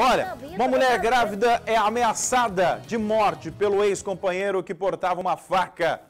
Olha, uma mulher grávida é ameaçada de morte pelo ex-companheiro que portava uma faca.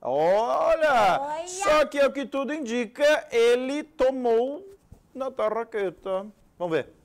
Olha, Olha. só que é o que tudo indica, ele tomou na tarraqueta. Vamos ver.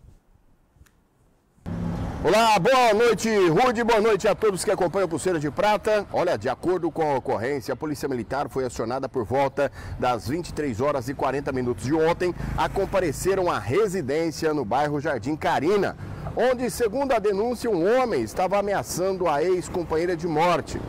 Olá, boa noite, Rude, boa noite a todos que acompanham Pulseira de Prata. Olha, de acordo com a ocorrência, a Polícia Militar foi acionada por volta das 23 horas e 40 minutos de ontem a compareceram à residência no bairro Jardim Carina, onde, segundo a denúncia, um homem estava ameaçando a ex-companheira de morte.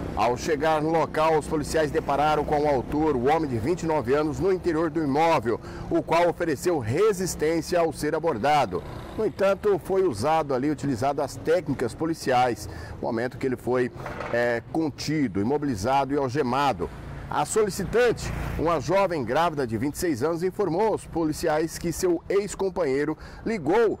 Ao chegar no local, os policiais depararam com o autor, o homem de 29 anos, no interior do imóvel, o qual ofereceu resistência ao ser abordado. No entanto, foi usado ali, utilizado as técnicas policiais, momento que ele foi é, contido, imobilizado e algemado. A solicitante, uma jovem grávida de 26 anos, informou aos policiais que seu ex-companheiro ligou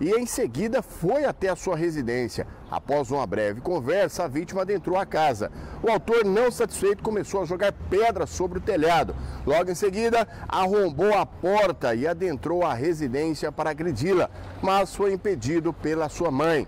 e em seguida foi até a sua residência. Após uma breve conversa, a vítima adentrou a casa. O autor, não satisfeito, começou a jogar pedras sobre o telhado. Logo em seguida, arrombou a porta e adentrou a residência para agredi-la, mas foi impedido pela sua mãe.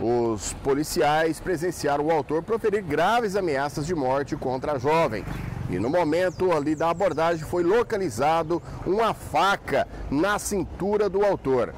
Os policiais presenciaram o autor proferir graves ameaças de morte contra a jovem. E no momento ali da abordagem foi localizado uma faca na cintura do autor.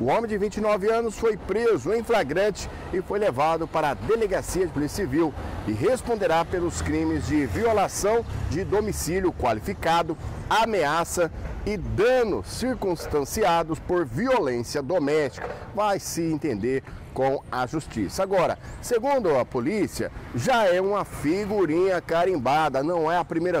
O homem de 29 anos foi preso em flagrante e foi levado para a delegacia de polícia civil e responderá pelos crimes de violação de domicílio qualificado, ameaça e danos circunstanciados por violência doméstica. Vai se entender com a justiça. Agora, segundo a polícia, já é uma figurinha carimbada, não é a primeira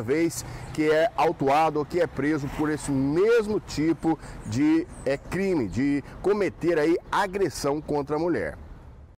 vez que é autuado ou que é preso por esse mesmo tipo de é, crime, de cometer aí agressão contra a mulher.